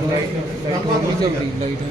ਚੱਲਦੀ ਲਾਈਟ ਹੈ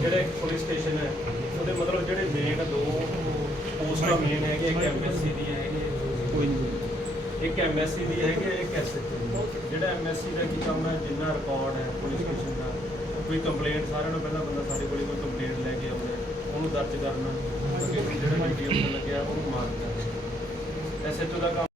ਜਿਹੜੇ ਪੁਲਿਸ ਸਟੇਸ਼ਨ ਹੈ ਉਹਦੇ ਮਤਲਬ ਜਿਹੜੇ ਮੇਨ ਦੋ ਪੋਸਟਾਂ ਮੇਨ ਹੈਗੇ ਇੱਕ ਐਮਐਸਸੀ ਦੀ ਹੈਗੀ ਕੋਈ ਨਹੀਂ ਇੱਕ ਐਮਐਸਸੀ ਦੀ ਹੈਗੀ ਇੱਕ ਐਸਐਚਓ ਜਿਹੜਾ ਐਮਐਸਸੀ ਦਾ ਕੀ ਕੰਮ ਹੈ ਜਿੰਨਾ ਰਿਕਾਰਡ ਹੈ ਪੁਲਿਸ ਸਟੇਸ਼ਨ ਦਾ ਕੋਈ ਕੰਪਲੇਂਟ ਸਾਰਿਆਂ ਨੂੰ ਪਹਿਲਾਂ ਬੰਦਾ ਸਾਡੇ ਕੋਲੇ ਕੋਈ ਕੰਪਲੇਂਟ ਲੈ ਕੇ ਆਉਂਦਾ ਉਹਨੂੰ ਦਰਜ ਕਰਨਾ ਜਿਹੜਾ ਅਫਸਰ ਲੱਗਿਆ ਉਹਨੂੰ ਮਾਰਕ ਕਰਨਾ ਐਸਐਚਓ ਦਾ ਕੰਮ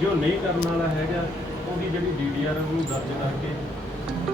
ਜੋ ਨਹੀਂ ਕਰਨ ਵਾਲਾ ਹੈਗਾ, ਉਹਦੀ ਜਿਹੜੀ ਡੀਡੀਆਰ ਉਹਨੂੰ ਦਰਜ ਕਰਕੇ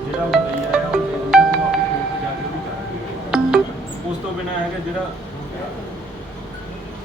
ਜਿਹੜਾ ਉਹ ਲਈ ਆਇਆ, ਉਹ ਦੇ ਆਪਣੀ ਕੋਰਟ ਜਾ ਕੇ ਉਹ ਵੀ ਕਰਾਂਗੇ। ਉਸ ਤੋਂ ਬਿਨਾ ਹੈਗਾ ਜਿਹੜਾ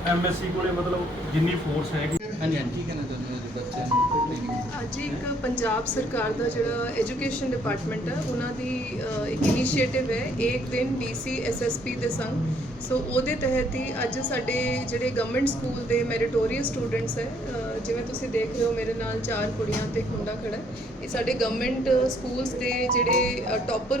ਐਮਐਸਸੀ ਕੋਲੇ ਮਤਲਬ ਜਿੰਨੀ ਫੋਰਸ ਹੈਗੀ। ਹਾਂਜੀ ਹਾਂਜੀ। ਕੀ ਕਹਿਣਾ ਚਾਹੁੰਦੇ ਹੋ ਬੱਚਿਆਂ ਨੂੰ training? ਅੱਜ ਇੱਕ ਪੰਜਾਬ ਸਰਕਾਰ ਦਾ ਜਿਹੜਾ ਐਜੂਕੇਸ਼ਨ ਡਿਪਾਰਟਮੈਂਟ ਹੈ ਉਹਨਾਂ ਦੀ ਅ, ਇੱਕ ਇਨੀਸ਼ੀਏਟਿਵ ਹੈ ਇੱਕ ਦਿਨ ਡੀਸੀ ਐਸਐਸਪੀ ਦੇ ਸੰਗ। ਸੋ ਉਹਦੇ ਤਹਿਤ ਹੀ ਅੱਜ ਸਾਡੇ ਜਿਹੜੇ ਗਵਰਨਮੈਂਟ ਸਕੂਲ ਦੇ ਮੈਰਿਟੋਰੀਅਸ ਸਟੂਡੈਂਟਸ ਹੈ ਅ, ਜਿਵੇਂ ਤੁਸੀਂ ਦੇਖ ਰਹੇ ਹੋ ਮੇਰੇ ਨਾਲ ਚਾਰ ਕੁੜੀਆਂ ਤੇ ਇੱਕ ਮੁੰਡਾ ਖੜਾ ਹੈ। ਇਹ ਸਾਡੇ ਗਵਰਨਮੈਂਟ ਸਕੂਲਸ ਦੇ ਜਿਹੜੇ ਟੌਪਰ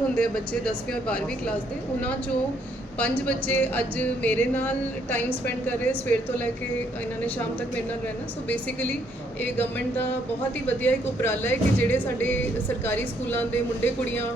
ਹੁੰਦੇ ਆ ਬੱਚੇ 10ਵੀਂ ਔਰ 12ਵੀਂ ਕਲਾਸ ਦੇ ਉਹਨਾਂ ਚੋਂ ਪੰਜ ਬੱਚੇ ਅੱਜ ਮੇਰੇ ਨਾਲ ਟਾਈਮ ਸਪੈਂਡ ਕਰ ਰਹੇ ਸਵੇਰ ਤੋਂ ਲੈ ਕੇ ਇਹਨਾਂ ਨੇ ਸ਼ਾਮ ਤੱਕ ਮੇਰੇ ਨਾਲ ਰਹਿਣਾ। ਸੋ ਬੇਸਿਕਲੀ ਇਹ ਗਵਰਨਮੈਂਟ ਦਾ ਬਹੁਤ ਹੀ ਵਧੀਆ ਇੱਕ ਉਪਰਾਲਾ ਹੈ ਕਿ ਜਿਹੜੇ ਸਾਡੇ ਸਰਕਾਰੀ ਸਕੂਲਾਂ ਦੇ ਮੁੰਡੇ ਕੁੜੀਆਂ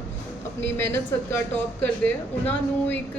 ਆਪਣੀ ਮਿਹਨਤ ਸਦਕਾ ਟੌਪ ਕਰਦੇ ਆ, ਉਹਨਾਂ ਨੂੰ ਇੱਕ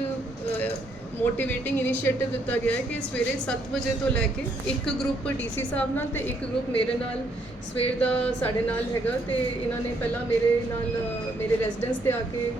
ਮੋਟੀਵੇਟਿੰਗ ਇਨੀਸ਼ੀਏਟਿਵ ਦਿੱਤਾ ਗਿਆ ਹੈ ਕਿ ਸਵੇਰੇ 7 ਵਜੇ ਤੋਂ ਲੈ ਕੇ ਇੱਕ ਗਰੁੱਪ ਡੀਸੀ ਸਾਹਿਬ ਨਾਲ ਤੇ ਇੱਕ ਗਰੁੱਪ ਮੇਰੇ ਨਾਲ, ਸਵੇਰ ਦਾ ਸਾਡੇ ਨਾਲ ਹੈਗਾ ਤੇ ਇਹਨਾਂ ਨੇ ਪਹਿਲਾਂ ਮੇਰੇ ਨਾਲ, ਮੇਰੇ ਰੈਜ਼ੀਡੈਂਸ ਤੇ ਆ ਕੇ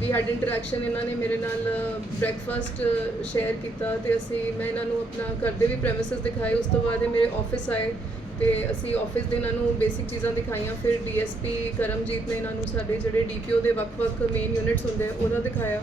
ਵੀ ਹੈਡ ਇੰਟਰੈਕਸ਼ਨ ਇਹਨਾਂ ਨੇ ਮੇਰੇ ਨਾਲ ਬ੍ਰੈਕਫਾਸਟ ਸ਼ੇਅਰ ਕੀਤਾ ਤੇ ਅਸੀਂ, ਮੈਂ ਇਹਨਾਂ ਨੂੰ ਆਪਣਾ ਘਰ ਦੇ ਵੀ ਪ੍ਰੈਮਿਸਿਸ ਦਿਖਾਏ, ਉਸ ਤੋਂ ਬਾਅਦ ਇਹ ਮੇਰੇ ਆਫਿਸ ਆਏ ਤੇ ਅਸੀਂ ਆਫਿਸ ਦੇ ਇਹਨਾਂ ਨੂੰ ਬੇਸਿਕ ਚੀਜ਼ਾਂ ਦਿਖਾਈਆਂ ਫਿਰ ਡੀਐਸਪੀ ਕਰਮਜੀਤ ਨੇ ਇਹਨਾਂ ਨੂੰ ਸਾਡੇ ਜਿਹੜੇ ਡੀਪੀਓ ਦੇ ਵੱਖ-ਵੱਖ ਮੇਨ ਯੂਨਿਟਸ ਹੁੰਦੇ ਆ ਉਹਨਾਂ ਦਿਖਾਇਆ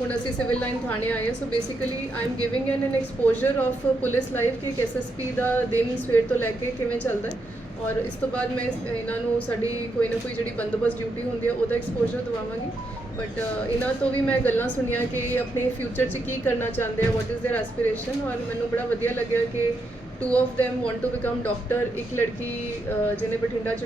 ਹੁਣ ਅਸੀਂ ਸਿਵਲ ਲਾਈਨ ਥਾਣੇ ਆਏ ਹਾਂ so basically I am giving an an exposure of police life ਕਿ ਇੱਕ ਐਸਐਸਪੀ ਦਾ ਦਿਨ ਸਵੇਰ ਤੋਂ ਲੈ ਕੇ ਕਿਵੇਂ ਚੱਲਦਾ ਹੈ ਔਰ ਇਸ ਤੋਂ ਬਾਅਦ ਮੈਂ ਇਸ- ਇਹਨਾਂ ਨੂੰ ਸਾਡੀ ਕੋਈ ਨਾ ਕੋਈ ਜਿਹੜੀ ਬੰਦੋਬਸਤ ਡਿਊਟੀ ਹੁੰਦੀ ਹੈ ਉਹਦਾ ਐਕਸਪੋਜ਼ਰ ਦਵਾਵਾਂਗੀ ਬਟ ਇਹਨਾਂ ਤੋਂ ਵੀ ਮੈਂ ਗੱਲਾਂ ਸੁਣੀਆਂ ਕਿ ਇਹ ਆਪਣੇ ਫਿਊਚਰ 'ਚ ਕੀ ਕਰਨਾ ਚਾਹੁੰਦੇ ਆ ਵਾਟ ਇਜ਼ देयर ਐਸਪੀਰੇਸ਼ਨ ਔਰ ਮੈਨੂੰ ਬੜਾ ਵਧੀਆ ਲੱਗਿਆ ਕਿ two of them want to become doctor ਇੱਕ ਲੜਕੀ ਅਹ, ਜਿਹਨੇ ਬਠਿੰਡਾ 'ਚ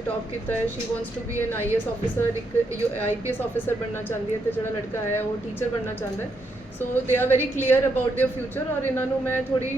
ਟੌਪ ਕੀਤਾ ਹੈ she wants to be an IAS officer ਇੱਕ ਆਈਪੀਐਸ ਆਫੀਸਰ ਬਣਨਾ ਚਾਹੁੰਦੀ ਹੈ ਤੇ ਜਿਹੜਾ ਲੜਕਾ ਹੈ ਉਹ ਟੀਚਰ ਬਣਨਾ ਚਾਹੁੰਦਾ ਹੈ so they are very clear about their future ਔਰ ਇਹਨਾਂ ਨੂੰ ਮੈਂ ਥੋੜੀ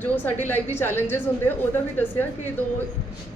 ਜੋ ਸਾਡੀ ਲਾਈਫ ਦੀ ਚੈਲੰਜਸ ਹੁੰਦੇ ਆ ਉਹਦਾ ਵੀ ਦੱਸਿਆ ਕਿ ਦੋ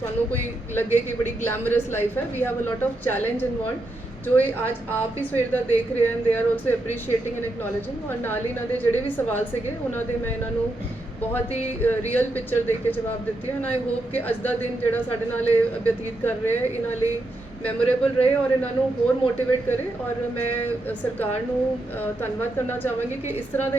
ਤੁਹਾਨੂੰ ਕੋਈ ਲੱਗੇ ਕਿ ਬੜੀ ਗਲੈਮਰਸ ਲਾਈਫ ਹੈ we have a lot of challenge involved ਜੋ ਇਹ ਅੱਜ ਆਪ ਹੀ ਸਵੇਰ ਦਾ ਦੇਖ ਰਹੇ ਹਨ they are also appreciating and acknowledging ਔਰ ਨਾਲ ਹੀ ਇਹਨਾਂ ਦੇ ਜਿਹੜੇ ਵੀ ਸਵਾਲ ਸੀਗੇ, ਉਹਨਾਂ ਦੇ ਮੈਂ ਇਹਨਾਂ ਨੂੰ ਬਹੁਤ ਹੀ ਰੀਅਲ ਪਿਕਚਰ ਦੇ ਕੇ ਜਵਾਬ ਦਿੱਤੇ ਹਨ ਆਈ ਹੋਪ ਕਿ ਅੱਜ ਦਾ ਦਿਨ ਜਿਹੜਾ ਸਾਡੇ ਨਾਲ ਇਹ ਬਤੀਤ ਕਰ ਰਹੇ ਇਹਨਾਂ ਲਈ ਮੈਮੋਰੇਬਲ ਰਹੇ ਔਰ ਇਹਨਾਂ ਨੂੰ ਹੋਰ ਮੋਟੀਵੇਟ ਕਰੇ। ਔਰ ਮੈਂ ਸਰਕਾਰ ਨੂੰ ਧੰਨਵਾਦ ਕਰਨਾ ਚਾਹਾਂਗੀ ਕਿ ਇਸ ਤਰ੍ਹਾਂ ਦਾ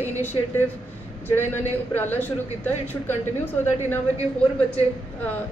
ਇਨੀਸ਼ੀਏਟਿਵ ਜਿਹੜਾ ਇਹਨਾਂ ਨੇ ਉਪਰਾਲਾ ਸ਼ੁਰੂ ਕੀਤਾ it should continue so that ਇਹਨਾਂ ਵਰਗੇ ਹੋਰ ਬੱਚੇ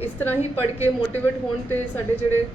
ਇਸ ਤਰ੍ਹਾਂ ਹੀ ਪੜ੍ਹ ਕੇ ਮੋਟੀਵੇਟ ਹੋਣ ਤੇ ਸਾਡੇ ਜਿਹੜੇ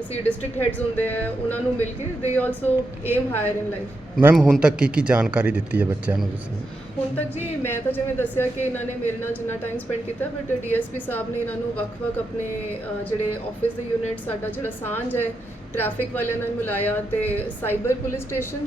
ਅਸੀਂ ਡਿਸਟ੍ਰਿਕਟ ਹੈਡਸ ਹੁੰਦੇ ਆ, ਉਹਨਾਂ ਨੂੰ ਮਿਲ ਕੇ they also aim higher in life ma'am ਹੁਣ ਤੱਕ ਕੀ ਕੀ ਜਾਣਕਾਰੀ ਦਿੱਤੀ ਹੈ ਬੱਚਿਆਂ ਨੂੰ ਤੁਸੀਂ ਹੁਣ ਤੱਕ ਜੀ ਮੈਂ ਤਾਂ ਜਿਵੇਂ ਦੱਸਿਆ ਕਿ ਇਹਨਾਂ ਨੇ ਮੇਰੇ ਨਾਲ ਜਿੰਨਾ ਟਾਈਮ ਸਪੈਂਡ ਕੀਤਾ ਬਟ ਡੀਐਸਪੀ ਸਾਹਿਬ ਨੇ ਇਹਨਾਂ ਨੂੰ ਵੱਖ-ਵੱਖ ਆਪਣੇ ਅ, ਜਿਹੜੇ ਆਫਿਸ ਦੇ ਯੂਨਿਟ ਸਾਡਾ ਜਿਹੜਾ ਸਾਂਝ ਹੈ ਟ੍ਰੈਫਿਕ ਵਾਲਿਆਂ ਨਾਲ ਮਿਲਾਇਆ ਤੇ cyber police station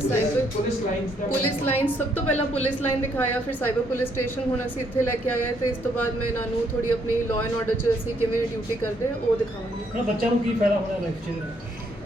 cyber police lines ਦਾ ਪੁਲਿਸ ਲਾਈਨ ਸਭ ਤੋਂ ਪਹਿਲਾਂ ਪੁਲਿਸ ਲਾਈਨ ਦਿਖਾਇਆ ਫਿਰ ਸਾਈਬਰ ਪੁਲਿਸ ਸਟੇਸ਼ਨ ਹੁਣ ਅਸੀਂ ਇੱਥੇ ਲੈ ਕੇ ਆਏ ਤੇ ਇਸ ਤੋਂ ਬਾਅਦ ਮੈਂ ਇਹਨਾਂ ਨੂੰ ਥੋੜੀ ਆਪਣੀ ਲਾਅ ਐਂਡ ਆਰਡਰ 'ਚ ਅਸੀਂ ਕਿਵੇਂ ਡਿਊਟੀ ਕਰਦੇ ਆ ਉਹ ਦਿਖਾਵਾਂਗੀ ਬੱਚਿਆਂ ਨੂੰ ਕੀ ਫਾਇਦਾ ਹੋਣਾ ਲਾਈਫ 'ਚ ਇਹਦੇ ਨਾਲ?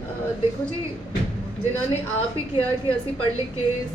ਅਹ ਦੇਖੋ ਜੀ ਜਿਨ੍ਹਾਂ ਨੇ ਆਪ ਹੀ ਕਿਹਾ ਕਿ ਅਸੀਂ ਪੜ੍ਹ ਲਿਖ ਕੇ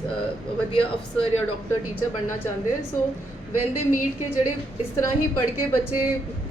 ਵਧੀਆ ਅਫਸਰ ਜਾਂ ਡਾਕਟਰ ਟੀਚਰ ਬਣਨਾ ਚਾਹੁੰਦੇ ਆ ਸੋ ਵੈਨ ਦੇ ਮੀਟ ਕੇ ਜਿਹੜੇ ਇਸ ਤਰ੍ਹਾਂ ਹੀ ਪੜ੍ਹ ਕੇ ਬੱਚੇ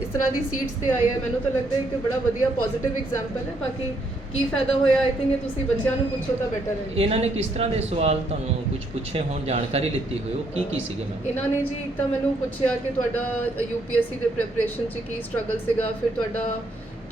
ਇਸ ਤਰ੍ਹਾਂ ਦੀ ਸੀਟਸ ਤੇ ਆਏ ਆ ਮੈਨੂੰ ਤਾਂ ਲੱਗਦਾ ਹੈ ਕਿ ਬੜਾ ਵਧੀਆ ਪੋਜ਼ਿਟਿਵ ਐਗਜ਼ਾਮਪਲ ਹੈ ਬਾਕੀ ਕੀ ਫਾਇਦਾ ਹੋਇਆ? ਆਈ ਥਿੰਕ ਇਹ ਤੁਸੀਂ ਬੱਚਿਆਂ ਨੂੰ ਪੁੱਛੋ ਤਾਂ ਬੈਟਰ ਹੈ। ਇਹਨਾਂ ਨੇ ਕਿਸ ਤਰ੍ਹਾਂ ਦੇ ਸਵਾਲ ਤੁਹਾਨੂੰ ਕੁਝ ਪੁੱਛੇ ਹੋਣ ਜਾਣਕਾਰੀ ਲਿੱਤੀ ਹੋਈ ਉਹ ਕੀ ਕੀ ਸੀਗੇ ਮੈਂ ਇਹਨਾਂ ਨੇ ਜੀ ਇੱਕ ਤਾਂ ਮੈਨੂੰ ਪੁੱਛਿਆ ਕਿ ਤੁਹਾਡਾ ਯੂਪੀਐਸਸੀ ਦੇ ਪ੍ਰੈਪਰੇਸ਼ਨ 'ਚ ਕੀ ਸਟਰਗਲ ਸੀਗਾ? ਫਿਰ ਤੁਹਾਡਾ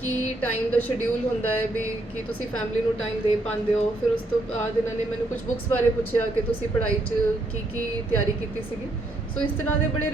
ਕੀ ਟਾਈਮ ਦਾ ਸ਼ਡਿਊਲ ਹੁੰਦਾ ਹੈ ਵੀ ਕੀ ਤੁਸੀਂ ਫੈਮਿਲੀ ਨੂੰ ਟਾਈਮ ਦੇ ਪਾਉਂਦੇ ਹੋ? ਫਿਰ ਉਸ ਤੋਂ ਬਾਅਦ ਇਹਨਾਂ ਨੇ ਮੈਨੂੰ ਕੁਝ ਬੁੱਕਸ ਬਾਰੇ ਪੁੱਛਿਆ ਕਿ ਤੁਸੀਂ ਪੜ੍ਹਾਈ 'ਚ ਕੀ ਕੀ ਤਿਆਰੀ ਕੀਤੀ ਸੀਗੀ। ਸੋ ਇਸ ਤਰ੍ਹਾਂ ਦੇ ਬੜੇ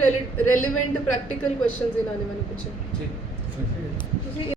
ਰੈਲੀਵੈਂਟ ਪ੍ਰੈਕਟੀਕਲ ਕੁਐਸਚਨਸ ਇਹਨਾਂ ਨੇ ਮੈਨੂੰ ਪੁੱਛੇ। ਜੀ। ਤੁਸੀਂ